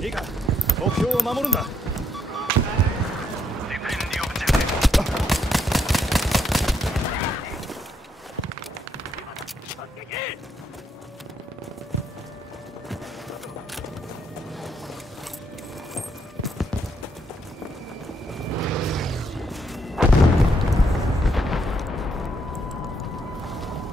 いいか目標を守るんだ。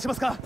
しますか？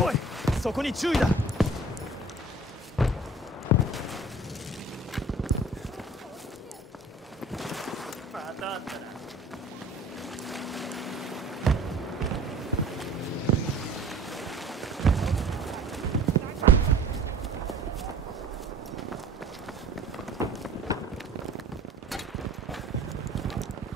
おいそこに注意だ。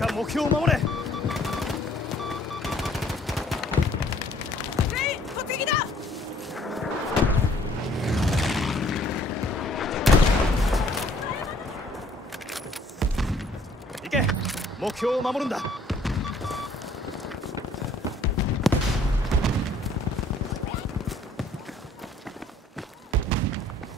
か目標を守れ。目標を守るんだ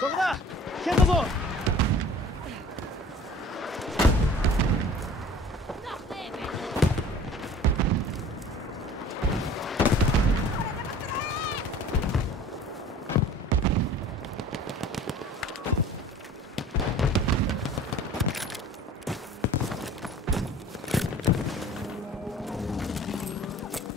そこだ危険だぞ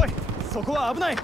おいそこは危ない。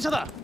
戦車だ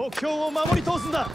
目標を守り通すんだ。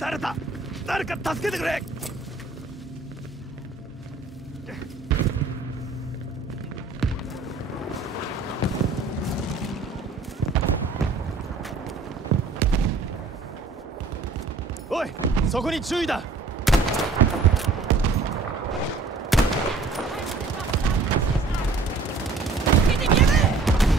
誰だ？誰か助けてくれおいそこに注意だ。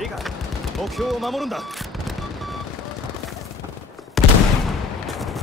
いいか目標を守るんだ。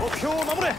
目標を守れ。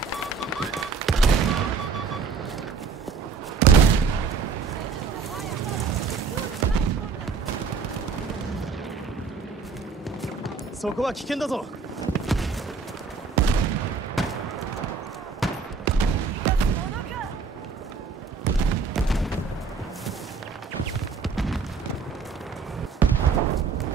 そこは危険だぞ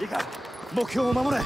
いいか目標を守れ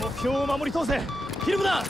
目標を守り通せ。ひるむな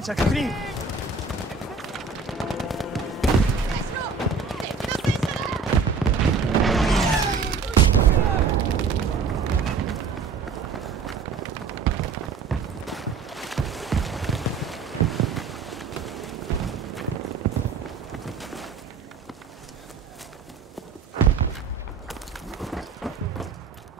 戦車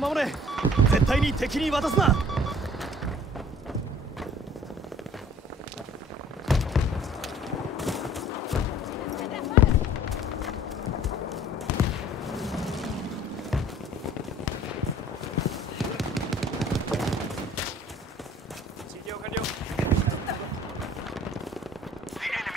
守れ。絶対に敵に渡すな。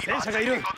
戦車がいる。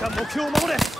か目標を守れ。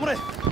守れ。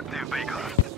Active Baker.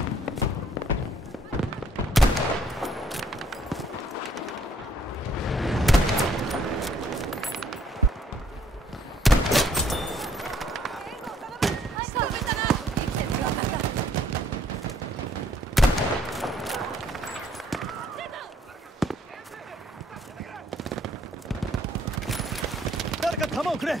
をくれ。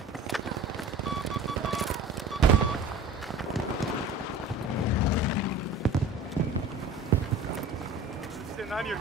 何より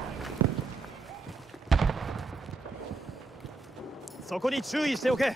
そこに注意しておけ。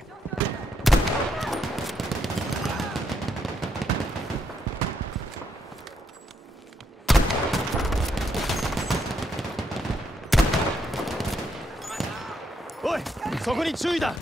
おいそこに注意だ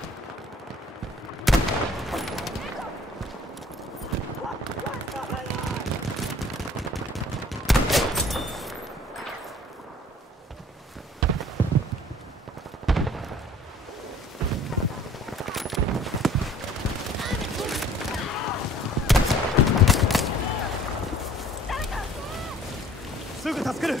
すぐ助けるよ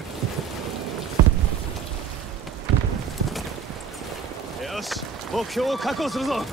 し目標を確保するぞ。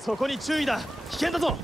そこに注意だ。危険だぞ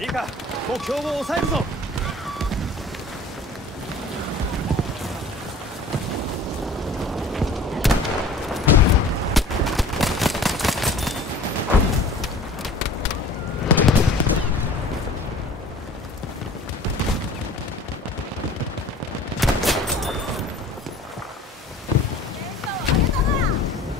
いいか目標を抑えるぞ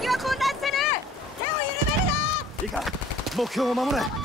敵は混乱せぬ手を緩めるないいか目標を守れ。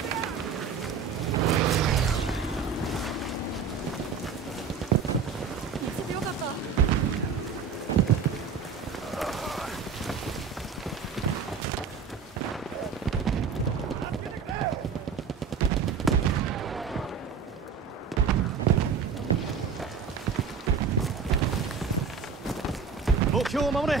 標を守れ。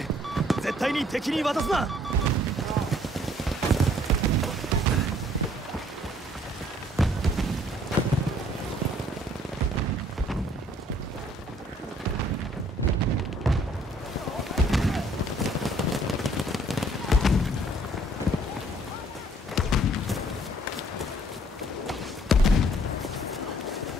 絶対に敵に渡すな。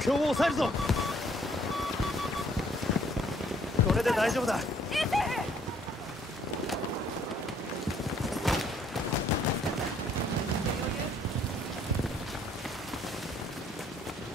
標を抑えるぞ。これで大丈夫だ。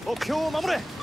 目標を守れ。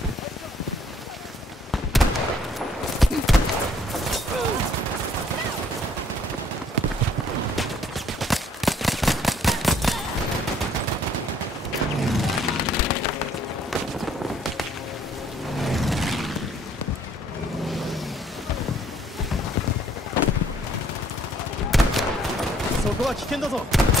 は危険だぞ。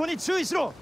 こに注意しろ。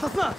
渡すな。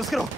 気をつけろ。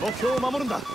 目標を守るんだ。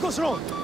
Tackle's wrong.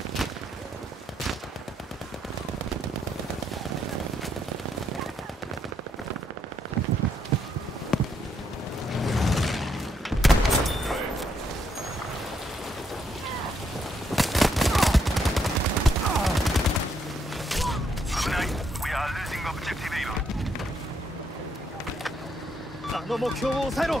目標を抑えろ。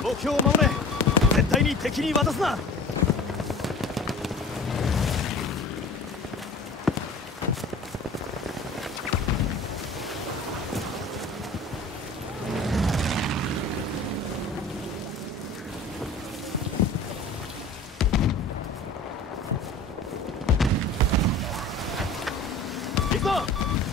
目標を守れ。絶対に敵に渡すな。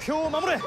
標を守れ。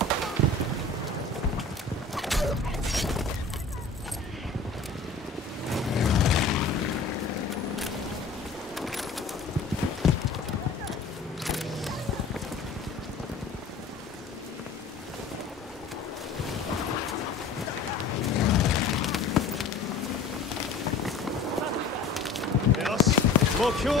도쿄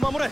守れ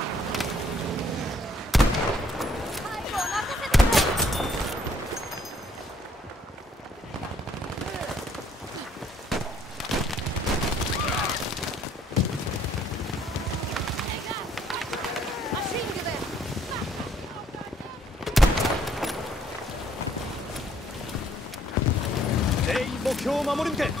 마무리입니다.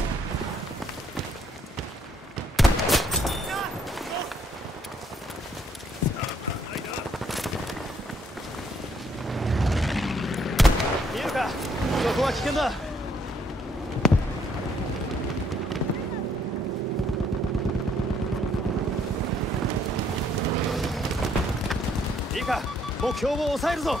目標を抑えるぞ。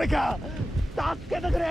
誰か助けてくれ。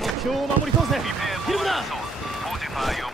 目標を守り通せヒルムだ。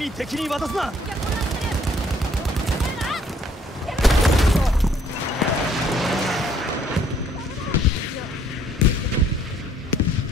に敵に渡すな敵が混乱してる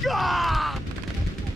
手を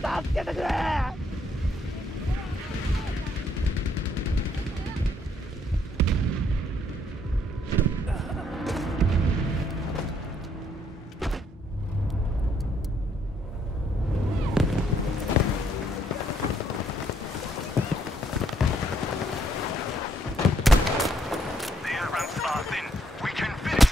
な助けてくれ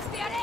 してやれ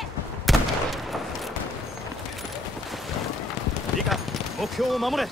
いいか目標を守れ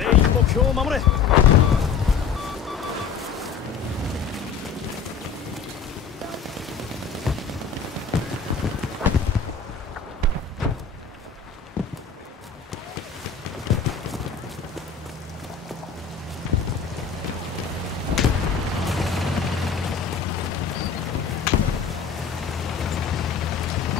全員目標を守れ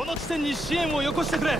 この地点に支援をよこしてくれ。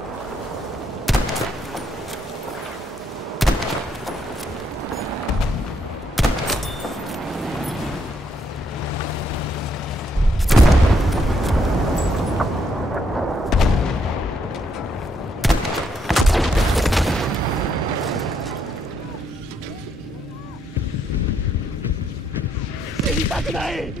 ない。助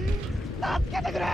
けてくれ。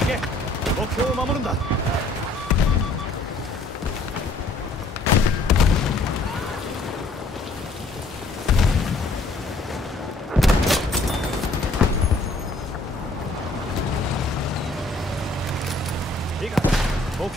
行け。目標を守るんだ。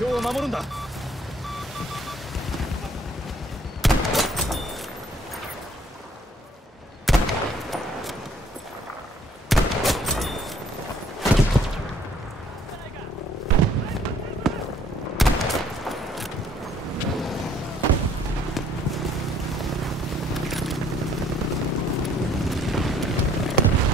目標を守るんだ。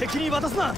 敵に渡すな。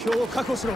境を確保しろ。